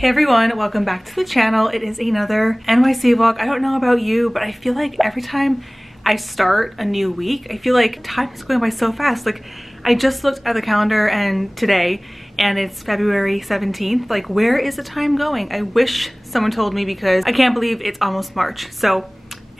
Hey everyone, welcome back to the channel. It is another NYC vlog. I don't know about you, but I feel like every time I start a new week, I feel like time is going by so fast. Like I just looked at the calendar and today and it's February 17th. Like where is the time going? I wish someone told me because I can't believe it's almost March. So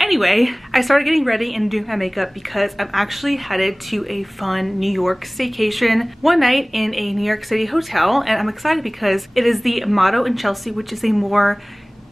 Anyway, I started getting ready and doing my makeup because I'm actually headed to a fun New York staycation one night in a New York City hotel and I'm excited because it is the Motto in Chelsea which is a more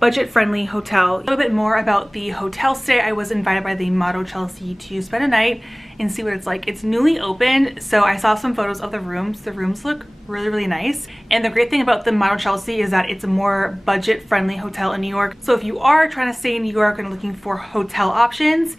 budget-friendly hotel. A little bit more about the hotel stay. I was invited by the Motto Chelsea to spend a night and see what it's like. It's newly opened, so I saw some photos of the rooms. The rooms look really, really nice. And the great thing about the Motto Chelsea is that it's a more budget-friendly hotel in New York. So if you are trying to stay in New York and looking for hotel options,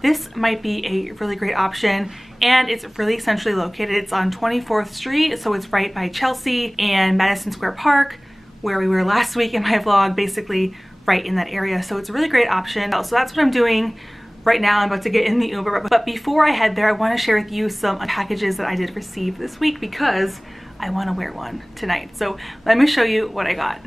this might be a really great option and it's really centrally located. It's on 24th Street, so it's right by Chelsea and Madison Square Park where we were last week in my vlog, basically right in that area. So it's a really great option. So that's what I'm doing right now. I'm about to get in the Uber. But before I head there, I want to share with you some packages that I did receive this week because I want to wear one tonight. So let me show you what I got.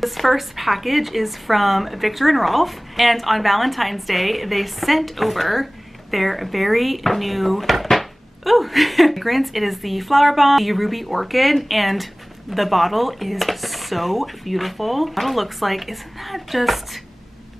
This first package is from Viktor and Rolf. And on Valentine's Day, they sent over their very new Ooh, fragrance. It is the Flowerbomb, the Ruby Orchid, and the bottle is so beautiful. What it looks like, isn't that just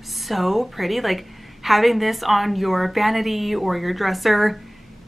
so pretty? Like having this on your vanity or your dresser,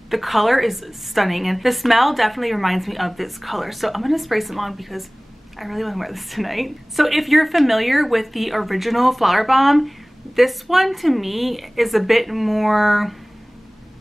the color is stunning and the smell definitely reminds me of this color. So I'm gonna spray some on because I really wanna wear this tonight. So if you're familiar with the original Flowerbomb, this one to me is a bit more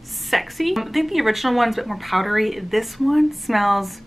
sexy. I think the original one's a bit more powdery. This one smells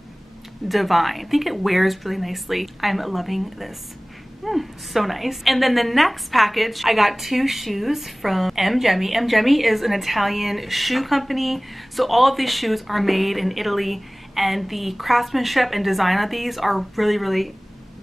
divine. I think it wears really nicely. I'm loving this. Mm, so nice. And then the next package, I got two shoes from M. Gemi. M. Gemi is an Italian shoe company. So all of these shoes are made in Italy and the craftsmanship and design of these are really, really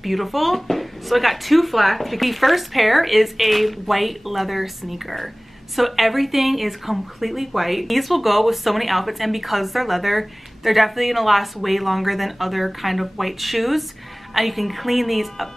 beautiful. So I got two flats. The first pair is a white leather sneaker. So everything is completely white. These will go with so many outfits and because they're leather, they're definitely gonna last way longer than other kind of white shoes. And you can clean these up.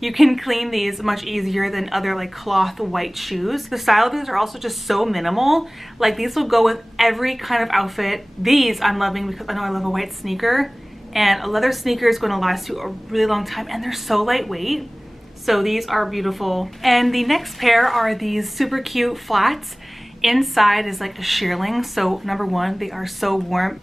You can clean these much easier than other like cloth white shoes. The style of these are also just so minimal. Like these will go with every kind of outfit. These I'm loving because I know I love a white sneaker and a leather sneaker is gonna last you a really long time and they're so lightweight. So these are beautiful. And the next pair are these super cute flats. Inside is like a shearling. So number one, they are so warm,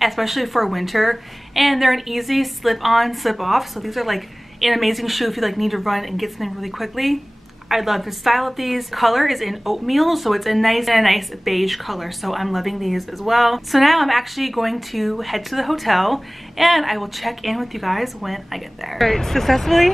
especially for winter. And they're an easy slip on, slip off. So these are like an amazing shoe if you like need to run and get something really quickly. I love the style of these. Color is in oatmeal, so it's a nice and a nice beige color. So I'm loving these as well. So now I'm actually going to head to the hotel and I will check in with you guys when I get there. All right, successfully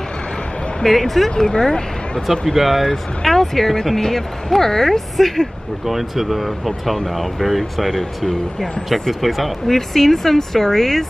Made it into the Uber. What's up, you guys? Al's here with me, of course. We're going to the hotel now. Very excited to yes. check this place out. We've seen some stories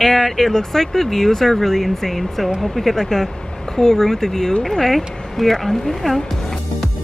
and it looks like the views are really insane. So I hope we get like a cool room with a view. Anyway, we are on the way now.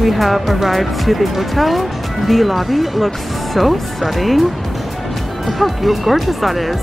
We have arrived to the hotel. The lobby looks so stunning. Look how gorgeous that is.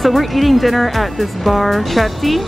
So we're eating dinner at this bar, Chetty,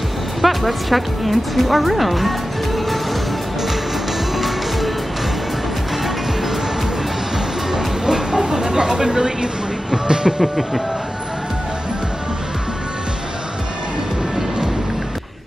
but let's check into our room. We're open really easily.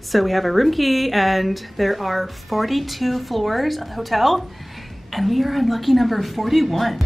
so we have a room key and there are 42 floors of the hotel and we are on lucky number 41.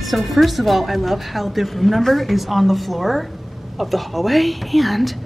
so first of all, I love how the room number is on the floor of the hallway and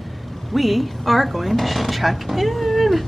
we are going to check in.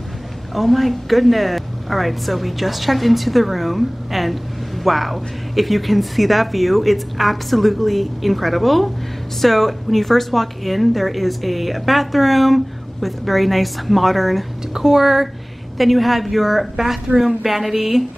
Oh my goodness. All right, so we just checked into the room and wow. If you can see that view, it's absolutely incredible. So when you first walk in, there is a bathroom with very nice modern decor. Then you have your bathroom vanity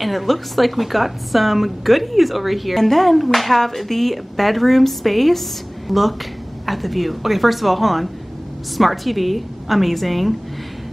and it looks like we got some goodies over here. And then we have the bedroom space. Look at the view. Okay, first of all, hold on. Smart TV, amazing.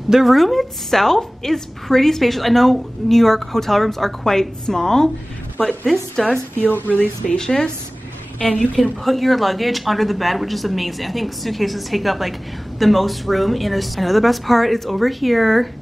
The room itself is pretty spacious. I know New York hotel rooms are quite small, but this does feel really spacious and you can put your luggage under the bed, which is amazing. I think suitcases take up like the most room in a, I know the best part is over here,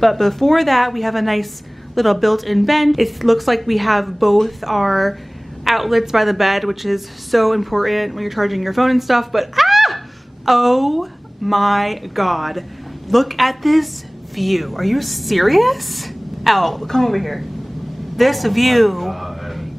but before that we have a nice little built-in vent. It looks like we have both our outlets by the bed, which is so important when you're charging your phone and stuff, but ah! Oh my God. Look at this view. Are you serious? Oh, come over here. This oh view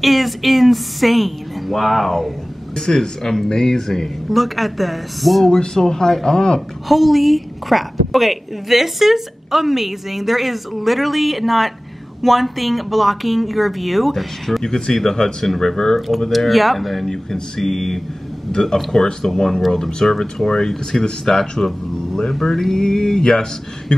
is insane. Wow. This is amazing. Look at this. Whoa, we're so high up. Holy crap. Okay, this is amazing. There is literally not one thing blocking your view. That's true. You can see the Hudson River over there. Yep. And then you can see, the, of course, the One World Observatory. You can see the Statue of Liberty. Yes, you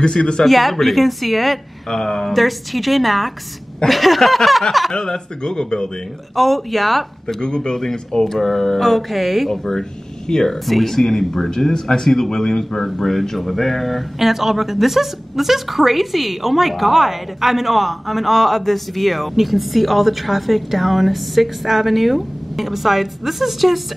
can see the Statue yep, of Liberty. you can see it. Um, There's TJ Maxx. no, that's the Google building. Oh, yeah. The Google building is over. Okay. Over here. Do we see any bridges? I see the Williamsburg Bridge over there. And it's all broken. This is this is crazy. Oh my Wow. god. I'm in awe. I'm in awe of this view. You can see all the traffic down 6th Avenue. Besides, this is just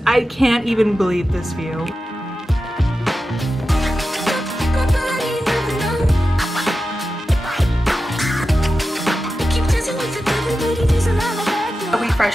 I can't even believe this view.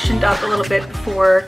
Freshened up a little bit before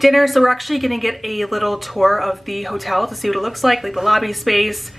dinner, so we're actually gonna get a little tour of the hotel to see what it looks like, like the lobby space.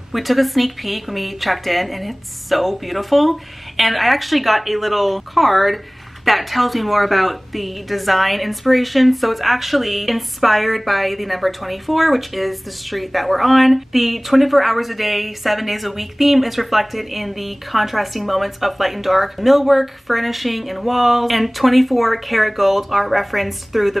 We took a sneak peek when we checked in and it's so beautiful. And I actually got a little card that tells me more about the design inspiration. So it's actually inspired by the number 24, which is the street that we're on. The 24 hours a day, seven days a week theme is reflected in the contrasting moments of light and dark millwork, furnishing, and walls. And 24 karat gold are referenced through the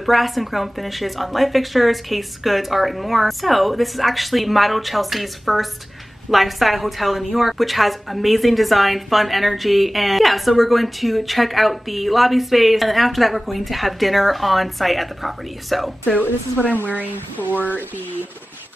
brass and chrome finishes on light fixtures, case goods, art, and more. So this is actually Motto Chelsea's first lifestyle hotel in New York, which has amazing design, fun energy, and yeah, so we're going to check out the lobby space, and then after that we're going to have dinner on site at the property. So, so this is what I'm wearing for the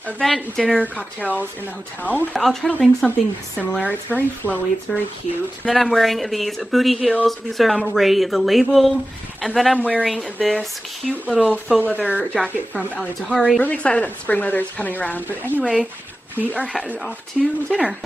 event, dinner, cocktails in the hotel. I'll try to link something similar. It's very flowy, it's very cute. And then I'm wearing these booty heels. These are um, Ray the Label. And then I'm wearing this cute little faux leather jacket from Elie Tahari. Really excited that the spring weather is coming around. But anyway, we are headed off to dinner.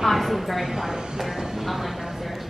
Honestly, very quiet here, unlike downstairs.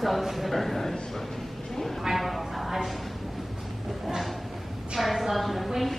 So this very nice. My little side. With a quite selection of wings.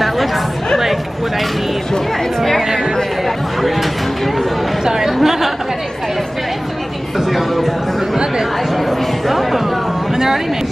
That looks like what I need. Yeah, it's very um, Sorry. Love it. Oh, and they're already made.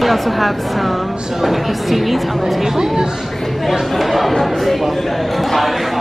We also have some crostinis on the table.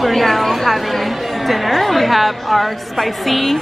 We're now having dinner. We have our spicy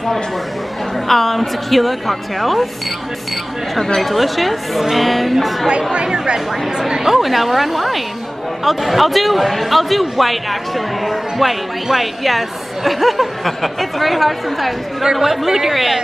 um, tequila cocktails, which are very delicious. And White wine or red wine tonight? oh, and now we're on wine. I'll, I'll do I'll do white actually. White, white, yes. it's very hard sometimes. We don't know what mood you're in.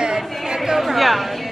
Yeah.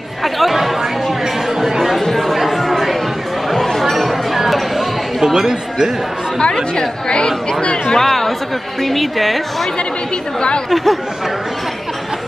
I, But what is this? Artichoke, right? Isn't that wow, it's like a creamy dish. Or is that a big piece of garlic?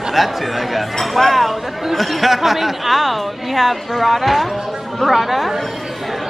That's it, I guess. Wow, the food keeps coming out. We have burrata, burrata,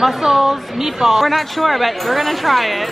mussels, meatball. We're not sure, but we're gonna try it.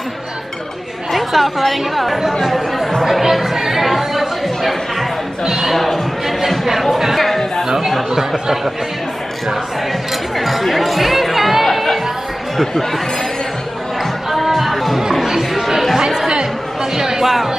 Thanks all for letting it up. No? Mine's good. Wow.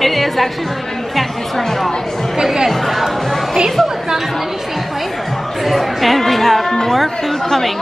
It is actually really good. You can't taste from at all. Good, good. Hazelwood sounds an interesting flavor. And we have more food coming.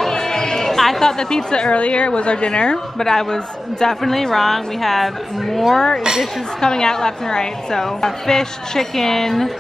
I thought the pizza earlier was our dinner, but I was definitely wrong. We have more dishes coming out left and right. So uh, fish, chicken,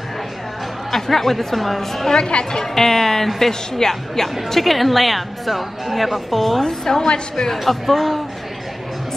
I forgot what this one was. Oricati. And fish, yeah, yeah. Chicken and lamb. So we have a full, So much food. a full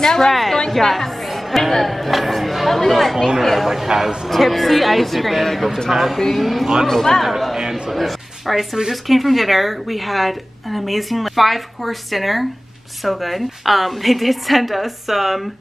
No spread. one's going to yes. get hungry. Oh my god, owner like has Tipsy ice cream. of topping on Hilton Wow. Head and so All right, so we just came from dinner. We had an amazing like, five course dinner. So good. Um, they did send us some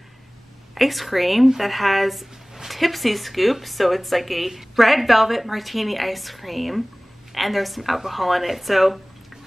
ice cream that has tipsy scoop. So it's like a red velvet martini ice cream and there's some alcohol in it. So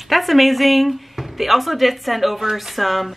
that's amazing. They also did send over some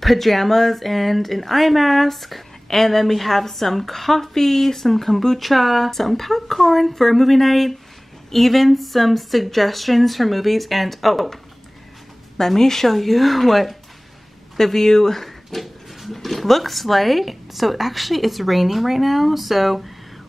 pajamas and an eye mask. And then we have some coffee, some kombucha, some popcorn for a movie night, even some suggestions for movies. And oh, let me show you what the view looks like. So actually it's raining right now. So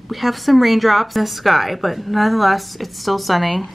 we have some raindrops in the sky, but nonetheless, it's still sunny.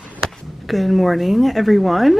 Good morning, everyone.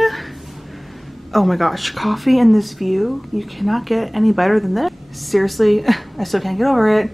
Oh my gosh, coffee in this view. You cannot get any better than this. Seriously, I still can't get over it.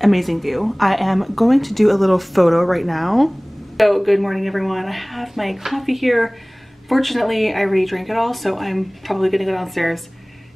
Amazing view. I am going to do a little photo right now. So good morning everyone. I have my coffee here. Fortunately, I already drank it all, so I'm probably gonna go downstairs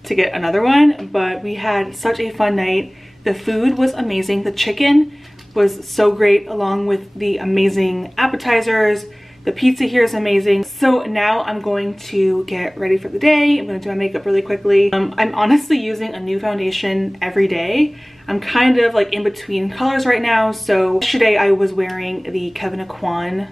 to get another one, but we had such a fun night. The food was amazing. The chicken was so great along with the amazing appetizers. The pizza here is amazing. So now I'm going to get ready for the day. I'm gonna do my makeup really quickly. Um, I'm honestly using a new foundation every day. I'm kind of like in between colors right now. So yesterday I was wearing the Kevyn Aucoin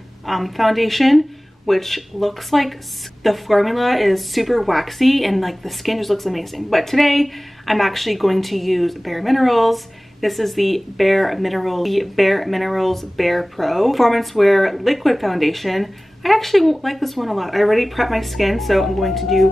um, foundation which looks like the formula is super waxy and like the skin just looks amazing. But today I'm actually going to use Bare Minerals. This is the Bare Minerals, the Bare Minerals Bare Pro Performance Wear Liquid Foundation. I actually like this one a lot. I already prepped my skin, so I'm going to do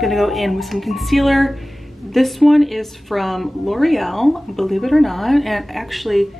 gonna go in with some concealer. This one is from L'Oreal, believe it or not, and I actually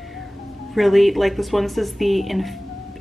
really like this one. This is the Inf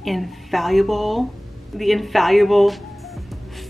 Infallible, the Infallible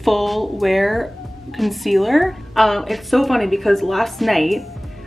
Full Wear Concealer. Um, it's so funny because last night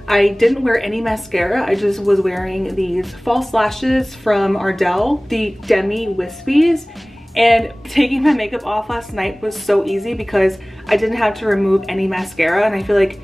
I didn't wear any mascara. I just was wearing these false lashes from Ardell, the Demi Wispies. And taking my makeup off last night was so easy because I didn't have to remove any mascara. And I feel like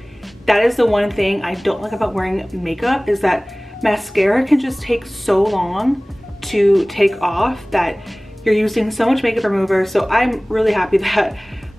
that is the one thing I don't like about wearing makeup is that mascara can just take so long to take off that you're using so much makeup remover. So I'm really happy that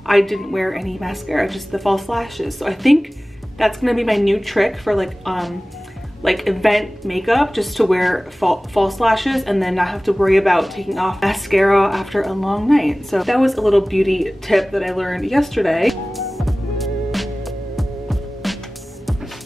I didn't wear any mascara, just the false lashes. So I think that's gonna be my new trick for like um like event makeup just to wear fa false lashes and then not have to worry about taking off mascara after a long night. So that was a little beauty tip that I learned yesterday.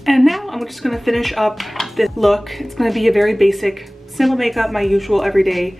And now I'm just gonna finish up this look. It's gonna be a very basic, simple makeup, my usual everyday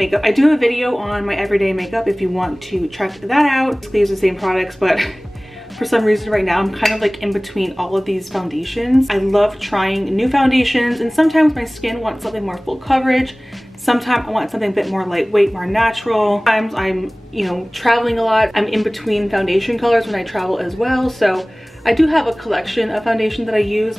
makeup. I do have a video on my everyday makeup if you want to check that out. Basically use the same products, but for some reason right now I'm kind of like in between all of these foundations. I love trying new foundations and sometimes my skin wants something more full coverage. Sometimes I want something a bit more lightweight, more natural. Sometimes I'm, you know, traveling a lot. I'm in between foundation colors when I travel as well. So I do have a collection of foundation that I use,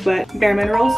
but Bare Minerals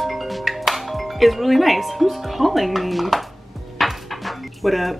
is really nice. Who's calling me? What up?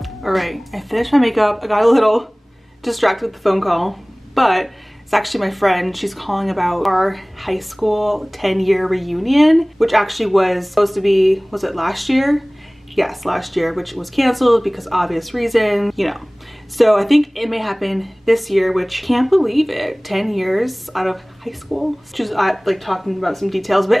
All right, I finished my makeup. I got a little distracted with the phone call, but it's actually my friend. She's calling about our high school 10 year reunion, which actually was supposed to be, was it last year? Yes, last year, which was canceled because obvious reason, you know. So I think it may happen this year, which can't believe it. 10 years out of high school. Just uh, like talking about some details. But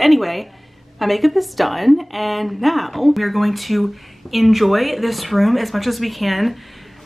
anyway, my makeup is done and now we're going to enjoy this room as much as we can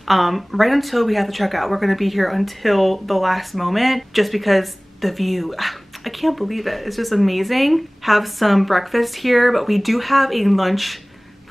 um, right until we have to check out. We're gonna be here until the last moment just because the view, I can't believe it. It's just amazing. Have some breakfast here, but we do have a lunch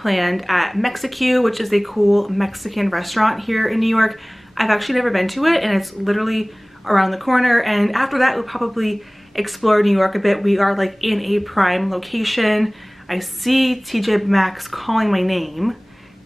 planned at Mexicue, which is a cool Mexican restaurant here in New York. I've actually never been to it and it's literally around the corner. And after that, we'll probably explore New York a bit. We are like in a prime location. I see TJ Maxx calling my name.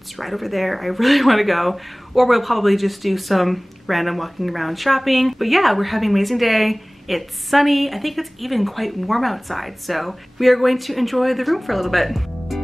It's right over there. I really want to go. Or we'll probably just do some random walking around shopping. But yeah, we're having an amazing day. It's sunny. I think it's even quite warm outside. So we are going to enjoy the room for a little bit.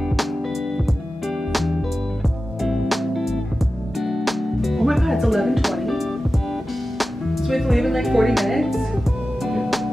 It's 11.20. So we have to leave in like 40 minutes?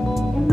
Oh no.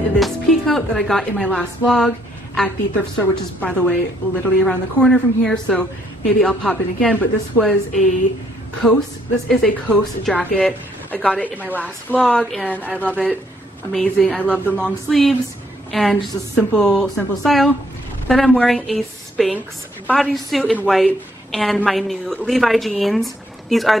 This pea coat that I got in my last vlog at the thrift store, which is by the way, literally around the corner from here. So maybe I'll pop in again, but this was a Coast, this is a Coast jacket. I got it in my last vlog and I love it. Amazing. I love the long sleeves and just a simple, simple style. Then I'm wearing a Spanx bodysuit in white and my new Levi jeans. These are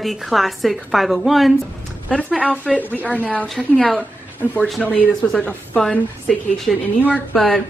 the classic 501s. That is my outfit. We are now checking out. Unfortunately, this was such a fun staycation in New York, but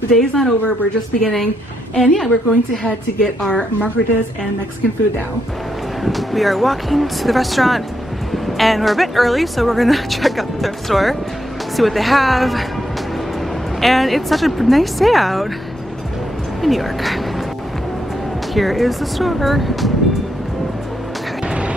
the day is not over. We're just beginning. And yeah, we're going to head to get our margaritas and Mexican food now. We are walking to the restaurant and we're a bit early, so we're gonna check out the thrift store, see what they have. And it's such a nice day out in New York. Here is the store.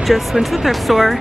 Just went to the thrift store.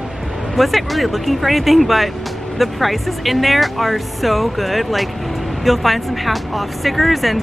Wasn't really looking for anything, but the prices in there are so good. Like you'll find some half off stickers and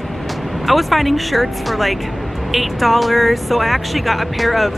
I was finding shirts for like $8. So I actually got a pair of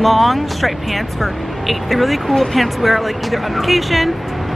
long striped pants for eight. They're really cool pants to wear like either on vacation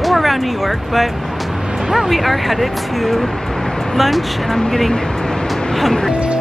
or around New York. But now we are headed to lunch and I'm getting hungry.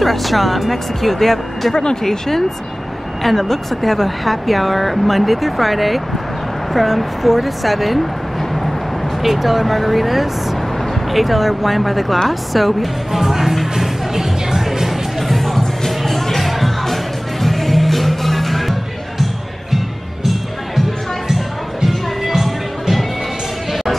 The restaurant, Mexicue. They have different locations and it looks like they have a happy hour Monday through Friday from 4 to 7. $8 margaritas, $8 wine by the glass. So we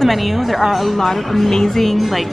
the menu, there are a lot of amazing like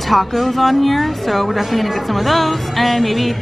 tacos on here. So we're definitely gonna get some of those and maybe,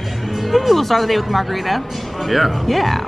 maybe we'll start the day with a margarita. Yeah. Yeah.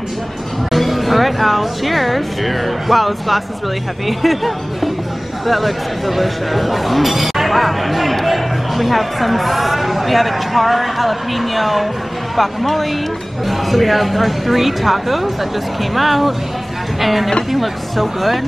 All right, Al, cheers. Cheers. Wow, this glass is really heavy. that looks delicious. Wow. We have some, we have a charred jalapeno guacamole. So we have our three tacos that just came out and everything looks so good.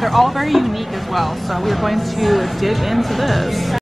They're all very unique as well. So we're going to dig into this.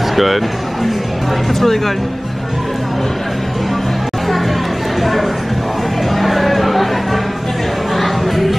It's good. It's really good.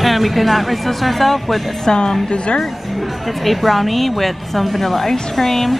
And we cannot resist ourselves with some dessert. It's a brownie with some vanilla ice cream.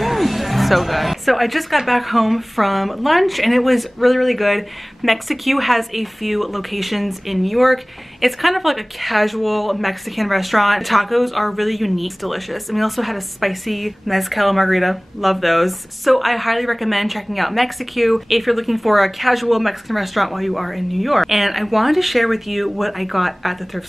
Mm, so good. So I just got back home from lunch and it was really, really good. Mexicue has a few locations in New York. It's kind of like a casual Mexican restaurant. The tacos are really unique, delicious. And we also had a spicy mezcal margarita. Love those. So I highly recommend checking out Mexicue if you're looking for a casual Mexican restaurant while you are in New York. And I wanted to share with you what I got at the thrift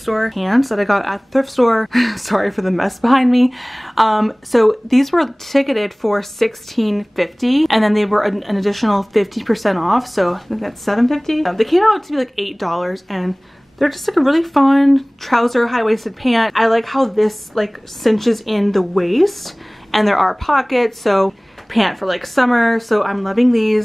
store. Hands that I got at the thrift store. Sorry for the mess behind me. Um, so these were ticketed for $16.50 and then they were an, an additional 50% off. So I think that's $7.50. Um, they came out to be like $8 and they're just like a really fun trouser high-waisted pant. I like how this like cinches in the waist and there are pockets. So pant for like summer. So I'm loving these.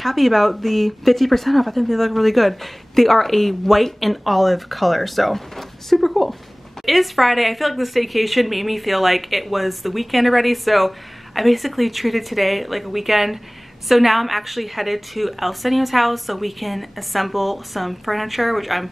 Happy about the 50% off. I think they look really good. They are a white and olive color. So super cool. It is Friday. I feel like the staycation made me feel like it was the weekend already. So I basically treated today like a weekend. So now I'm actually headed to El Senio's house so we can assemble some furniture, which I'm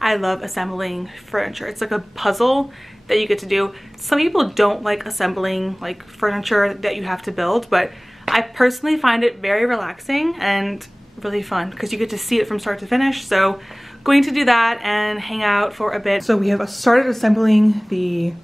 I love assembling furniture. It's like a puzzle that you get to do. Some people don't like assembling like furniture that you have to build, but I personally find it very relaxing and really fun because you get to see it from start to finish. So going to do that and hang out for a bit. So we have started assembling the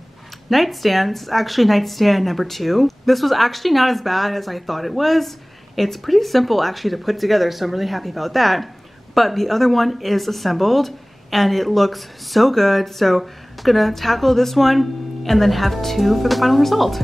nightstand. This is actually nightstand number two. This was actually not as bad as I thought it was. It's pretty simple actually to put together, so I'm really happy about that. But the other one is assembled and it looks so good. So I'm gonna tackle this one and then have two for the final result.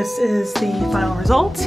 This is the final result.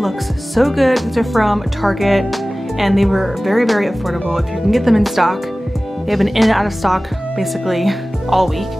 Looks so good. These are from Target and they were very, very affordable. If you can get them in stock, they have been in and out of stock basically all week,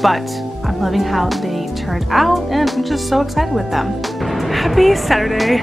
but I'm loving how they turned out and I'm just so excited with them. Happy Saturday.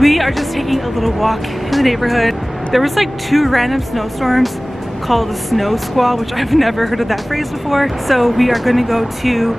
We are just taking a little walk in the neighborhood. There was like two random snowstorms called a snow squall, which I've never heard of that phrase before. So we are gonna go to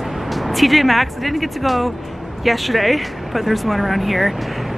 TJ Maxx. I didn't get to go yesterday, but there's one around here.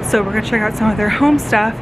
So we're gonna check out some of their home stuff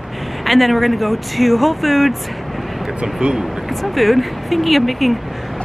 and then we're gonna go to Whole Foods. Get some food. Get some food. Thinking of making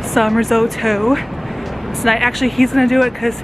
some risotto tonight. Actually, he's gonna do it because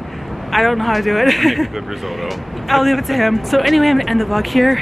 I don't know how to do it. Make a good risotto. I'll leave it to him. So anyway, I'm gonna end the vlog here.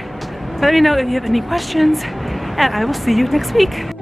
Let me know if you have any questions and I will see you next week.